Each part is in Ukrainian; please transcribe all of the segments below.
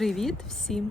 Привіт всім!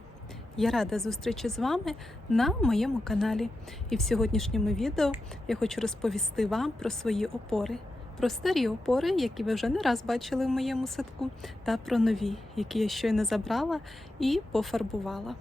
Я рада зустрічі з вами на моєму каналі. І в сьогоднішньому відео я хочу розповісти вам про свої опори, про старі опори, які ви вже не раз бачили в моєму садку, та про нові, які я щойно забрала і пофарбувала.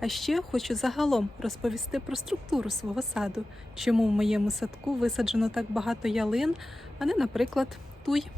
А ще хочу загалом розповісти про структуру свого саду, чому в моєму садку висаджено так багато ялин, а не, наприклад, туй.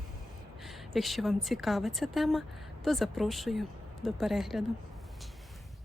Якщо вам цікава ця тема, то запрошую до перегляду.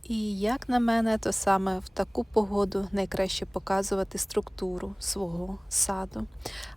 І як на мене, то саме в таку погоду найкраще показувати структуру свого саду.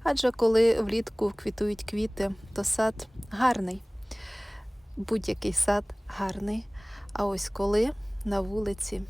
Адже коли влітку квітують квіти, то сад гарний. Будь-який сад гарний. А ось коли на вулиці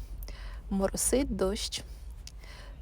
моросить дощ,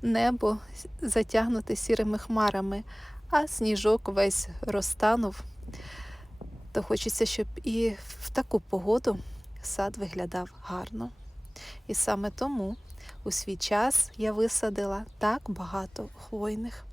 небо затягнуте сірими хмарами, а сніжок весь розтанув, то хочеться, щоб і в таку погоду сад виглядав гарно. І саме тому у свій час я висадила так багато хвойних.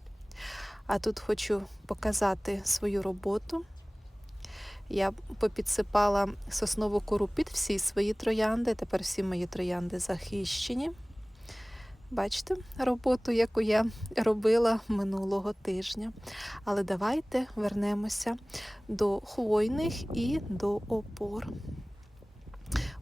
А тут хочу показати свою роботу. Я попідсипала соснову кору під всі свої троянди. Тепер всі мої троянди захищені. Бачите роботу, яку я робила минулого тижня. Але давайте вернемося до хвойних і до опор.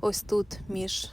Ось тут між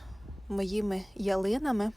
моїми ялинами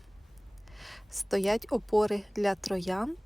стоять опори для троянд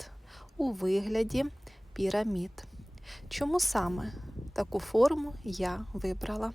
у вигляді пірамід. Чому саме таку форму я вибрала?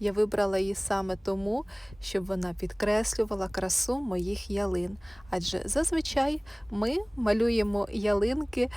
Я вибрала її саме тому, щоб вона підкреслювала красу моїх ялин. Адже зазвичай ми малюємо ялинки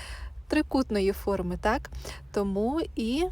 трикутної форми, так? Тому і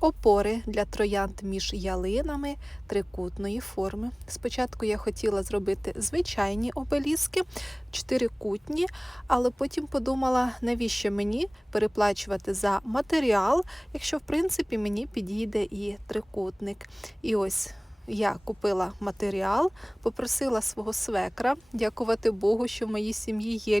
опори для троянд між ялинами трикутної форми. Спочатку я хотіла зробити звичайні обеліски, чотирикутні, але потім подумала, навіщо мені переплачувати за матеріал, якщо в принципі мені підійде і трикутник. І ось я купила матеріал, попросила свого свекра, дякувати Богу, що в моїй сім'ї є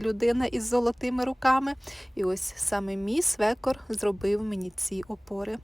людина із золотими руками. І ось саме мій свекор зробив мені ці опори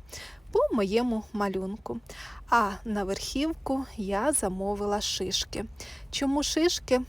по моєму малюнку. А на верхівку я замовила шишки. Чому шишки?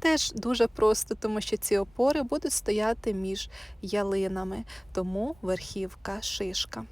Теж дуже просто, тому що ці опори будуть стояти між ялинами, тому верхівка шишка.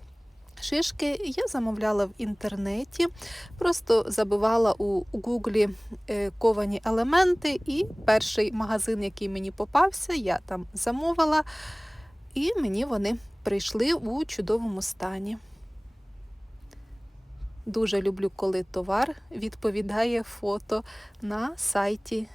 Шишки я замовляла в інтернеті, просто забивала у гуглі е, ковані елементи, і перший магазин, який мені попався, я там замовила, і мені вони прийшли у чудовому стані. Дуже люблю, коли товар відповідає фото на сайті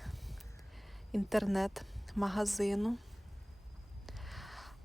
інтернет-магазину.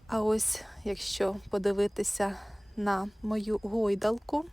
А ось, якщо подивитися на мою гойдалку,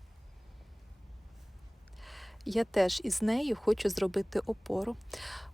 я теж із нею хочу зробити опору.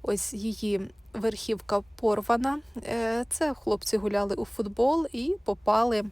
Ось її верхівка порвана. Е, це хлопці гуляли у футбол і попали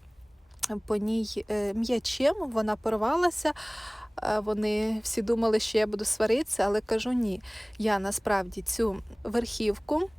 по ній е, м'ячем, вона порвалася. Вони всі думали, що я буду сваритися, але кажу ні. Я насправді цю верхівку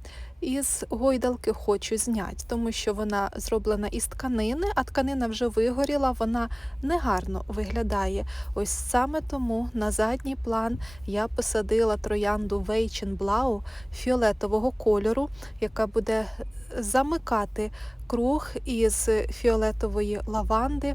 із гойдалки хочу зняти, тому що вона зроблена із тканини, а тканина вже вигоріла, вона негарно виглядає. Ось саме тому на задній план я посадила троянду Вейченблау фіолетового кольору, яка буде замикати круг із фіолетової лаванди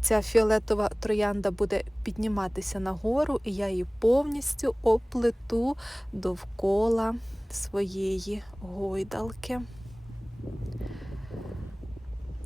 ця фіолетова троянда буде підніматися нагору, і я її повністю оплету довкола своєї гойдалки.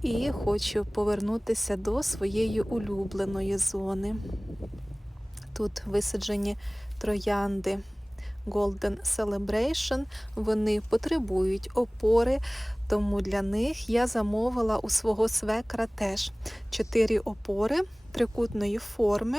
І хочу повернутися до своєї улюбленої зони. Тут висаджені троянди Golden Celebration, вони потребують опори, тому для них я замовила у свого свекра теж чотири опори трикутної форми.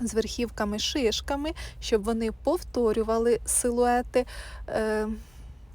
З верхівками-шишками, щоб вони повторювали силуети е,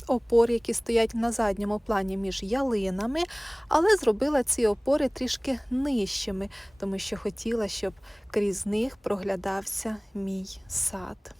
опор, які стоять на задньому плані між ялинами, але зробила ці опори трішки нижчими, тому що хотіла, щоб крізь них проглядався мій сад.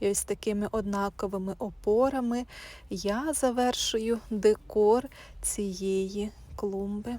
І ось такими однаковими опорами я завершую декор цієї клумби.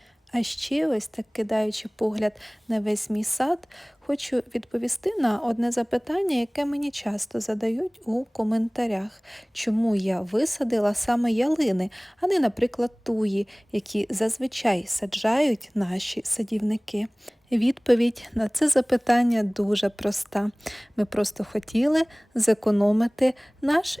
А ще ось так кидаючи погляд на весь мій сад, хочу відповісти на одне запитання, яке мені часто задають у коментарях, чому я висадила саме ялини, а не, наприклад, туї, які зазвичай саджають наші садівники. Відповідь на це запитання дуже проста. Ми просто хотіли зекономити наш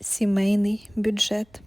сімейний бюджет.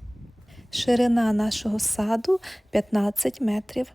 Ширина нашого саду 15 метрів.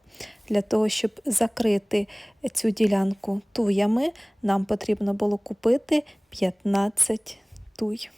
Для того, щоб закрити цю ділянку туями, нам потрібно було купити 15 туй.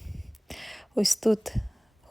Ось тут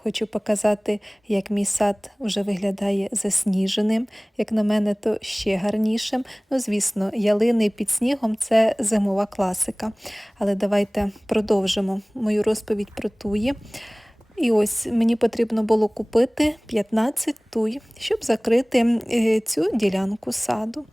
хочу показати, як мій сад вже виглядає засніженим. Як на мене, то ще гарнішим. Ну, звісно, ялини під снігом це зимова класика. Але давайте продовжимо мою розповідь про туї. І ось мені потрібно було купити 15 туй, щоб закрити е, цю ділянку саду.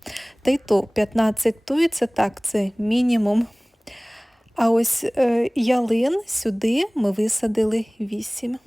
Та й то 15 туй це так, це мінімум. А ось е, ялин сюди ми висадили 8.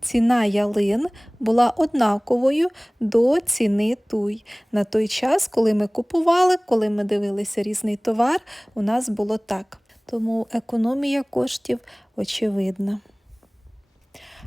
Ціна ялин була однаковою до ціни туй. На той час, коли ми купували, коли ми дивилися різний товар, у нас було так. Тому економія коштів очевидна.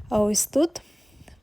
А ось тут,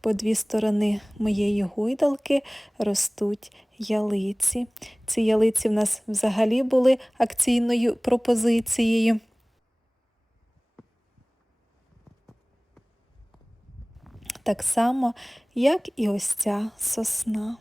по дві сторони моєї гойдалки, ростуть ялиці. Ці ялиці в нас взагалі були акційною пропозицією. Так само, як і ось ця сосна.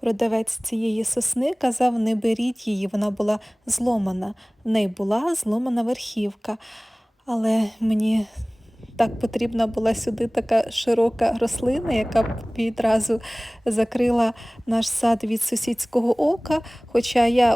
Продавець цієї сосни казав, не беріть її, вона була зломана. В неї була зломана верхівка. Але мені так потрібна була сюди така широка рослина, яка б відразу закрила наш сад від сусідського ока. Хоча я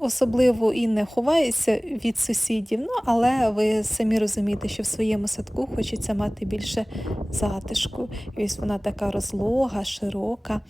особливо і не ховаюся від сусідів, ну але ви самі розумієте, що в своєму садку хочеться мати більше затишку. І ось вона така розлога, широка,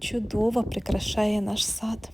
чудово прикрашає наш сад.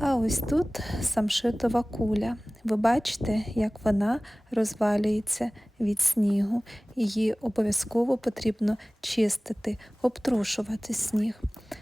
А ось тут самшитова куля. Ви бачите, як вона розвалюється від снігу. Її обов'язково потрібно чистити, обтрушувати сніг.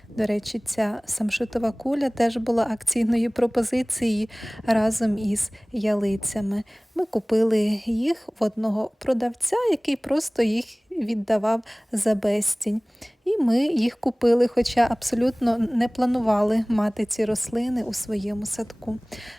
До речі, ця самшитова куля теж була акційною пропозицією разом із ялицями. Ми купили їх в одного продавця, який просто їх віддавав за безцінь. І ми їх купили, хоча абсолютно не планували мати ці рослини у своєму садку.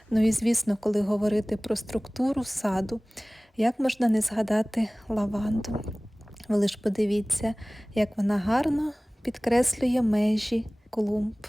Ну і звісно, коли говорити про структуру саду, як можна не згадати лаванду? Ви лиш подивіться, як вона гарно підкреслює межі клумб.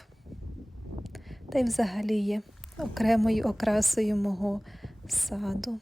Та й взагалі є окремою окрасою мого саду.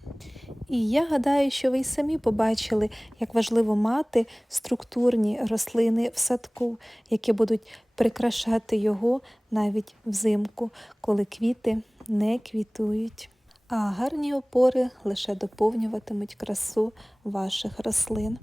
І я гадаю, що ви й самі побачили, як важливо мати структурні рослини в садку, які будуть прикрашати його навіть взимку, коли квіти не квітують. А гарні опори лише доповнюватимуть красу ваших рослин.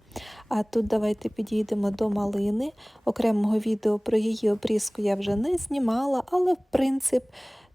А тут давайте підійдемо до малини. Окремого відео про її обрізку я вже не знімала, але в принцип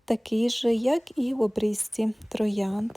такий же, як і в обрізці троянд.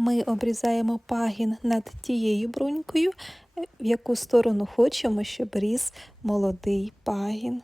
Ми обрізаємо пагін над тією брунькою, в яку сторону хочемо, щоб ріс молодий пагін.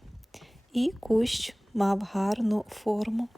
І кущ мав гарну форму.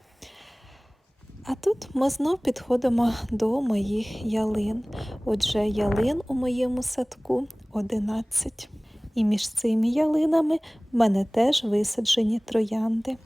А тут ми знов підходимо до моїх ялин. Отже, ялин у моєму садку 11. І між цими ялинами в мене теж висаджені троянди.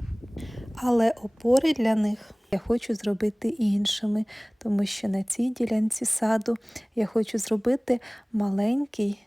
Але опори для них я хочу зробити іншими, тому що на цій ділянці саду я хочу зробити маленький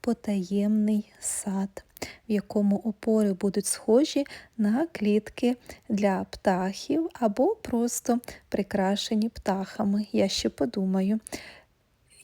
потаємний сад, в якому опори будуть схожі на клітки для птахів або просто прикрашені птахами. Я ще подумаю,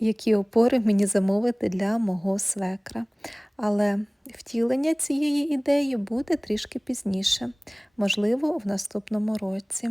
які опори мені замовити для мого свекра. Але втілення цієї ідеї буде трішки пізніше, можливо, в наступному році.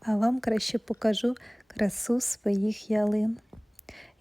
А вам краще покажу красу своїх ялин.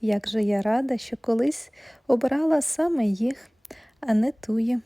Як же я рада, що колись обрала саме їх, а не туї.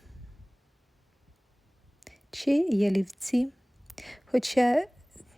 Чи ялівці. Хоча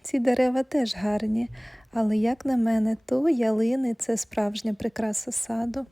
ці дерева теж гарні, але, як на мене, то ялини це справжня прикраса саду.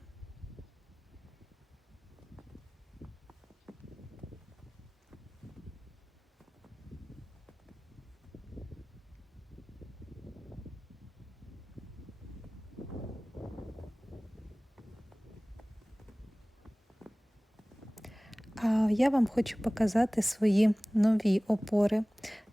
Я вам хочу показати свої нові опори.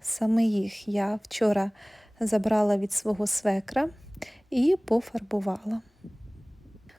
Саме їх я вчора забрала від свого свекра і пофарбувала.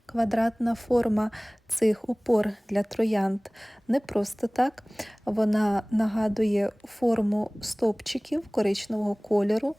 Квадратна форма цих опор для троянд не просто так. Вона нагадує форму стовпчиків коричневого кольору,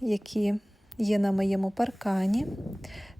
які є на моєму паркані.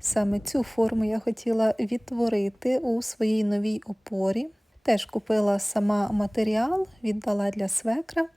Саме цю форму я хотіла відтворити у своїй новій опорі. Теж купила сама матеріал, віддала для свекра,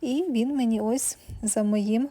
і він мені ось за моїм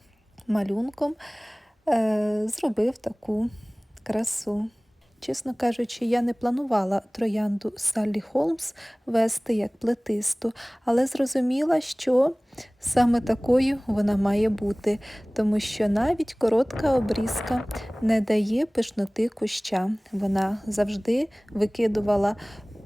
малюнком е, зробив таку красу. Чесно кажучи, я не планувала троянду Саллі Холмс вести як плетисту, але зрозуміла, що саме такою вона має бути, тому що навіть коротка обрізка не дає пишноти куща. Вона завжди викидувала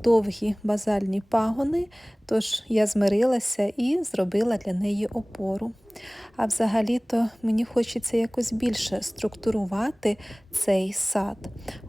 довгі базальні пагони, тож я змирилася і зробила для неї опору. А взагалі-то мені хочеться якось більше структурувати цей сад.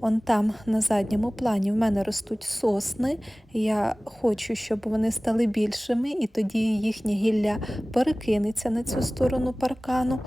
Он там на задньому плані в мене ростуть сосни. Я хочу, щоб вони стали більшими, і тоді їхнє гілля перекинеться на цю сторону паркану.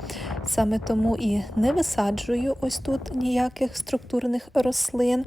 Саме тому і не висаджую ось тут ніяких структурних рослин.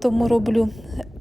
Тому роблю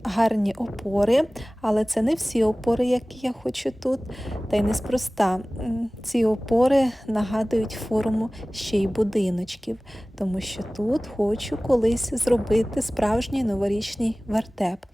гарні опори, але це не всі опори, які я хочу тут. Та й неспроста. Ці опори нагадують форму ще й будиночків, тому що тут хочу колись зробити справжній новорічний вертеп.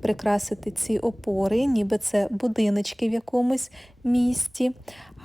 Прикрасити ці опори, ніби це будиночки в якомусь місті.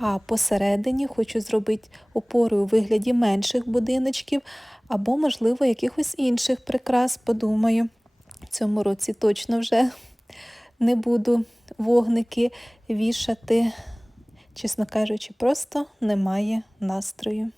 А посередині хочу зробити опори у вигляді менших будиночків, або, можливо, якихось інших прикрас, подумаю. В цьому році точно вже не буду вогники вішати. Чесно кажучи, просто немає настрою.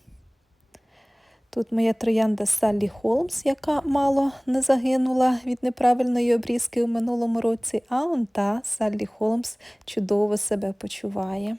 Тут моя троянда Саллі Холмс, яка мало не загинула від неправильної обрізки у минулому році, а он та Саллі Холмс чудово себе почуває.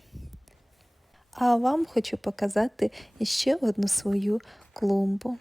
А вам хочу показати іще одну свою клумбу,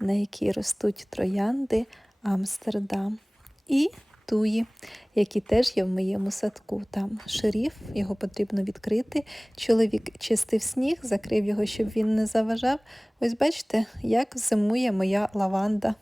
на якій ростуть троянди Амстердам і туї, які теж є в моєму садку. Там шеріф, його потрібно відкрити. Чоловік чистив сніг, закрив його, щоб він не заважав. Ось бачите, як зимує моя лаванда.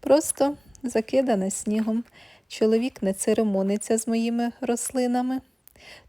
Просто закидана снігом. Чоловік не церемониться з моїми рослинами,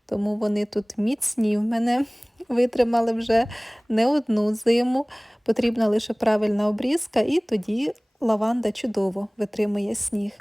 тому вони тут міцні в мене витримали вже не одну зиму. Потрібна лише правильна обрізка, і тоді лаванда чудово витримує сніг.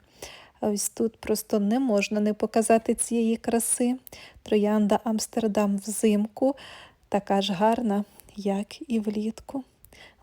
Ось тут просто не можна не показати цієї краси. Троянда Амстердам взимку така ж гарна, як і влітку.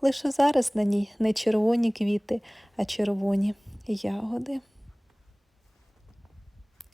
Лише зараз на ній не червоні квіти, а червоні ягоди.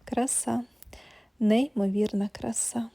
Краса, неймовірна краса.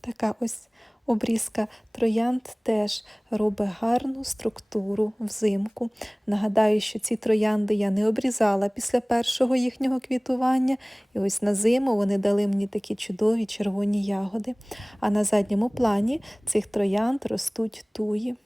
Така ось обрізка троянд теж робить гарну структуру взимку. Нагадаю, що ці троянди я не обрізала після першого їхнього квітування. І ось на зиму вони дали мені такі чудові червоні ягоди. А на задньому плані цих троянд ростуть туї.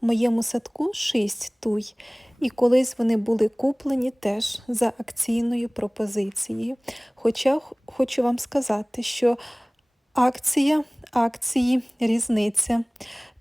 В моєму садку шість туй. І колись вони були куплені теж за акційною пропозицією. Хоча хочу вам сказати, що акція акції різниця,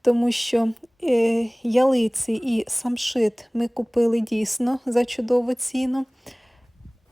тому що е, ялиці і самшит ми купили дійсно за чудову ціну.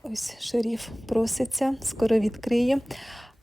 Ось шеріф проситься, скоро відкриє.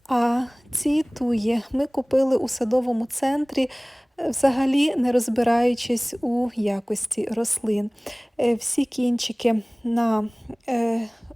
А ці туї ми купили у садовому центрі, е, взагалі не розбираючись у якості рослин. Е, всі кінчики на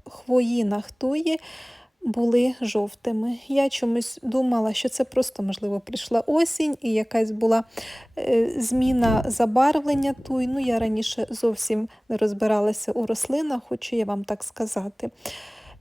хвоїнах туї були жовтими. Я чомусь думала, що це просто, можливо, прийшла осінь і якась була е, зміна забарвлення туй. Ну, я раніше зовсім не розбиралася у рослинах, хочу я вам так сказати.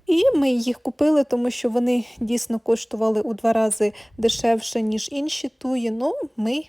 І ми їх купили, тому що вони дійсно коштували у два рази дешевше, ніж інші туї. Ну, ми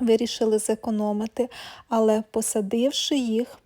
вирішили зекономити, але посадивши їх,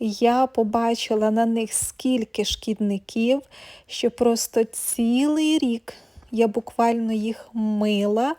я побачила на них скільки шкідників, що просто цілий рік я буквально їх мила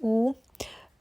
у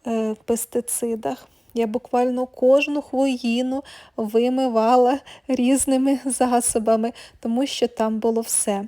е, пестицидах. Я буквально кожну хвоїну вимивала різними засобами, тому що там було все.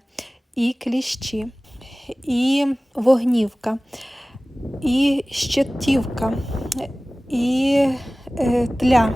І кліщі, і вогнівка, і щитівка, і е, тля.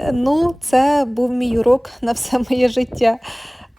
Е, Ну, це був мій урок на все моє життя.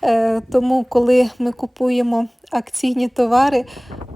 Е, Тому, коли ми купуємо акційні товари,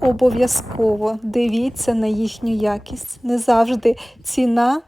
обов'язково дивіться на їхню якість. Не завжди ціна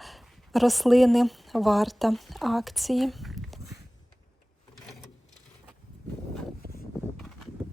рослини варта акції.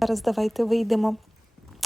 Зараз давайте вийдемо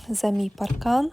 за мій паркан.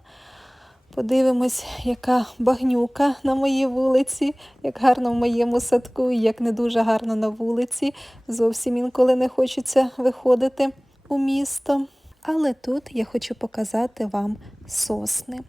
Подивимось, яка багнюка на моїй вулиці, як гарно в моєму садку, і як не дуже гарно на вулиці. Зовсім інколи не хочеться виходити у місто. Але тут я хочу показати вам сосни.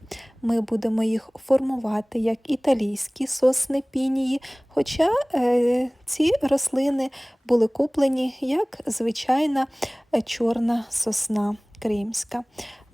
Ми будемо їх формувати як італійські сосни пінії, хоча е, ці рослини були куплені як звичайна е, чорна сосна кримська.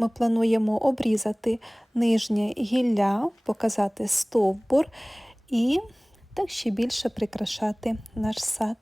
Ми плануємо обрізати нижнє гілля, показати стовбур і так ще більше прикрашати наш сад.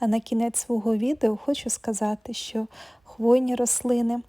А на кінець свого відео хочу сказати, що хвойні рослини,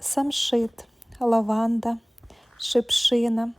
самшит, лаванда, шипшина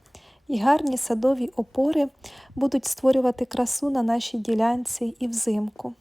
і гарні садові опори будуть створювати красу на нашій ділянці і взимку.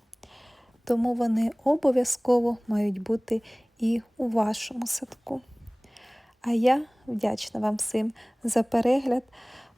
Тому вони обов'язково мають бути і у вашому садку. А я вдячна вам всім за перегляд.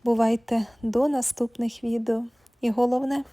Бувайте до наступних відео. І головне,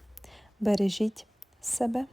бережіть себе.